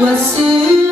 وسير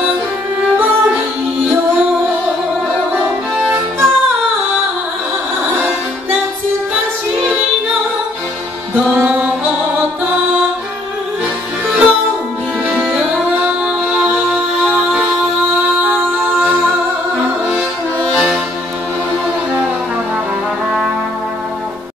gone.